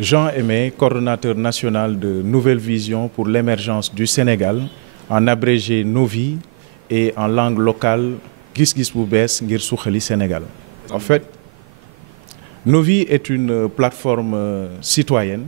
Jean Aimé, coordonnateur national de Nouvelle Vision pour l'émergence du Sénégal, en abrégé Novi et en langue locale Gis Gis suqali Sénégal. En fait, Novi est une plateforme citoyenne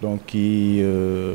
donc qui, euh,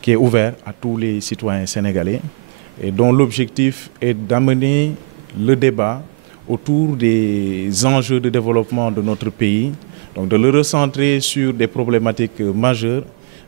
qui est ouverte à tous les citoyens sénégalais et dont l'objectif est d'amener le débat autour des enjeux de développement de notre pays, donc de le recentrer sur des problématiques majeures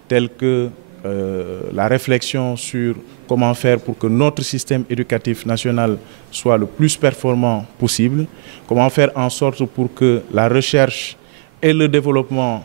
telles que euh, la réflexion sur comment faire pour que notre système éducatif national soit le plus performant possible, comment faire en sorte pour que la recherche et le développement,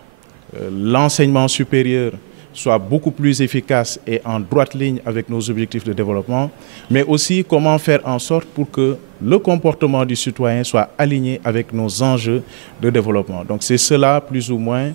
euh, l'enseignement supérieur soit beaucoup plus efficace et en droite ligne avec nos objectifs de développement, mais aussi comment faire en sorte pour que le comportement du citoyen soit aligné avec nos enjeux de développement. Donc c'est cela plus ou moins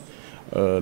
euh,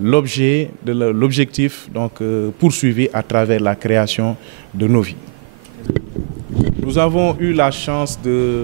l'objectif donc euh, poursuivi à travers la création de nos vies. Nous avons eu la chance de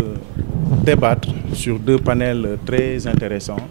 débattre sur deux panels très intéressants,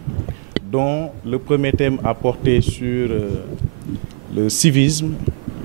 dont le premier thème a porté sur euh, le civisme,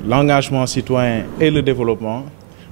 l'engagement citoyen et le développement,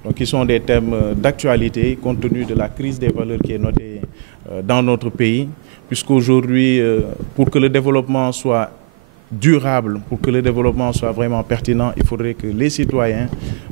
donc qui sont des thèmes d'actualité compte tenu de la crise des valeurs qui est notée euh, dans notre pays, puisqu'aujourd'hui, euh, pour que le développement soit durable, pour que le développement soit vraiment pertinent, il faudrait que les citoyens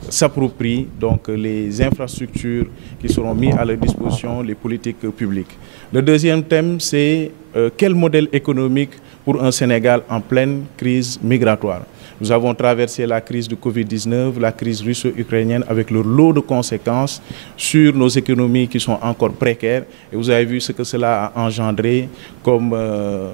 s'approprient donc les infrastructures qui seront mises à leur disposition, les politiques publiques. Le deuxième thème, c'est euh, quel modèle économique pour un Sénégal en pleine crise migratoire? Nous avons traversé la crise du Covid-19, la crise russo-ukrainienne avec leur lot de conséquences sur nos économies qui sont encore précaires. Et vous avez vu ce que cela a engendré comme euh,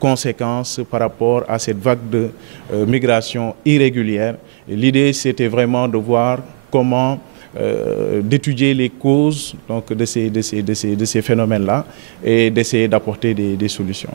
conséquence par rapport à cette vague de euh, migration irrégulière. L'idée, c'était vraiment de voir comment euh, d'étudier les causes donc, de ces, de ces, de ces, de ces phénomènes-là et d'essayer d'apporter des, des solutions.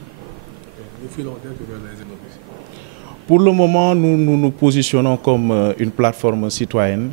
Pour le moment, nous, nous nous positionnons comme euh, une plateforme citoyenne.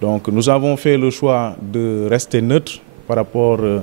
Donc, nous avons fait le choix de rester neutre par rapport euh,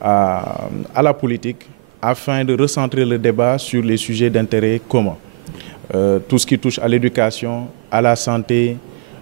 à, à, la politique afin de recentrer le débat sur les sujets d'intérêt commun. Euh, tout ce qui touche à l'éducation, à la santé,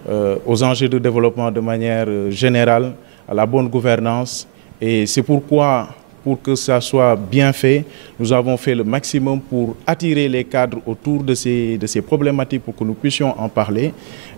euh, aux enjeux de développement de manière euh, générale, à la bonne gouvernance. Et c'est pourquoi pour que ça soit bien fait. Nous avons fait le maximum pour attirer les cadres autour de ces, de ces problématiques pour que nous puissions en parler.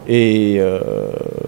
Et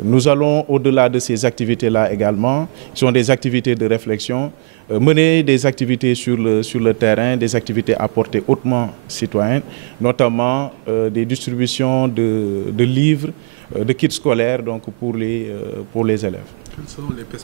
nous allons au-delà de ces activités-là également, qui sont des activités de réflexion, mener des activités sur le, sur le terrain, des activités à portée hautement citoyenne, notamment euh, des distributions de, de livres, de kits scolaires donc pour les, pour les élèves.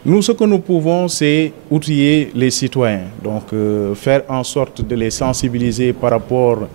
Nous, ce que nous pouvons, c'est outiller les citoyens, donc euh, faire en sorte de les sensibiliser par rapport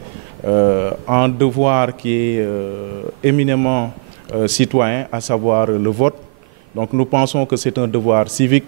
euh, à un devoir qui est euh, éminemment citoyen, à savoir le vote. Donc nous pensons que c'est un devoir civique.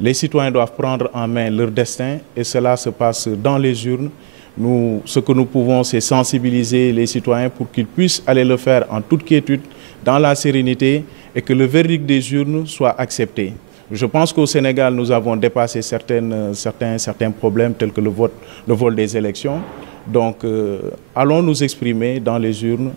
Les citoyens doivent prendre en main leur destin et cela se passe dans les urnes. Nous, ce que nous pouvons, c'est sensibiliser les citoyens pour qu'ils puissent aller le faire en toute quiétude, dans la sérénité et que le verdict des urnes soit accepté. Je pense qu'au Sénégal, nous avons dépassé certains, certains problèmes tels que le, vote, le vol des élections. Donc, euh, allons nous exprimer dans les urnes,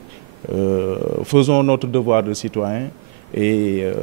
euh, faisons notre devoir de citoyen et euh,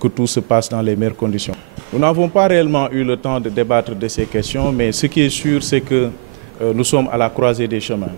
que tout se passe dans les meilleures conditions. Nous n'avons pas réellement eu le temps de débattre de ces questions, mais ce qui est sûr, c'est que nous sommes à la croisée des chemins.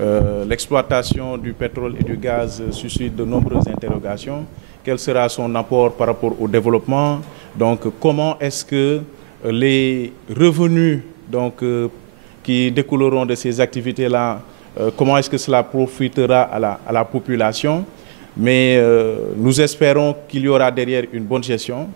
Euh, l'exploitation du pétrole et du gaz suscite de nombreuses interrogations. Quel sera son apport par rapport au développement? Donc, comment est-ce que les revenus donc, euh, qui découleront de ces activités-là, euh, comment est-ce que cela profitera à la population? Mais euh, nous espérons qu'il y aura derrière une bonne gestion.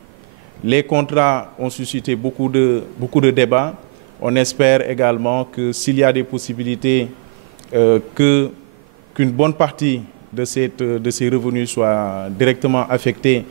Les contrats ont suscité beaucoup de, beaucoup de débats. On espère également que s'il y a des possibilités euh, que qu'une bonne partie de, cette, de ces revenus soit directement affectée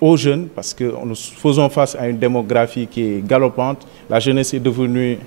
aux jeunes, parce que nous faisons face à une démographie qui est galopante. La jeunesse est devenue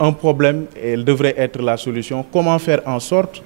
un problème et elle devrait être la solution. Comment faire en sorte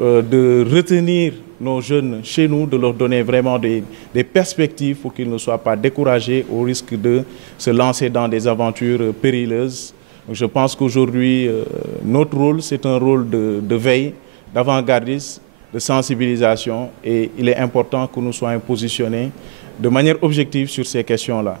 euh, de retenir nos jeunes chez nous, de leur donner vraiment des, perspectives pour qu'ils ne soient pas découragés au risque de se lancer dans des aventures périlleuses. Je pense qu'aujourd'hui, euh, notre rôle, c'est un rôle de, veille, d'avant-gardiste, de sensibilisation et il est important que nous soyons positionnés de manière objective sur ces questions-là.